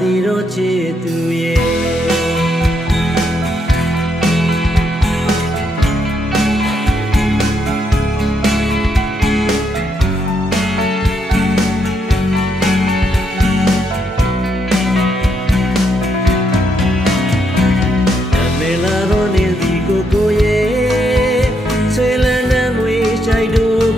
သည်တို့ချစ်သူရဲ့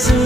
Dù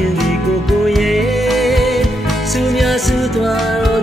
င်းဒီကိုကိုရဲ့သူများသူသွားတော့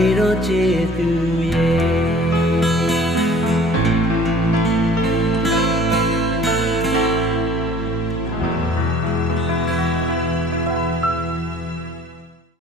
စေတော့ကျေသူရဲ့